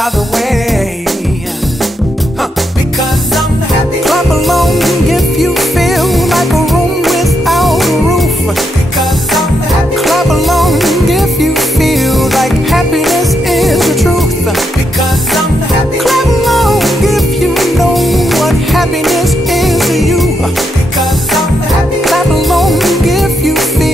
by the way.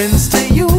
happens to you.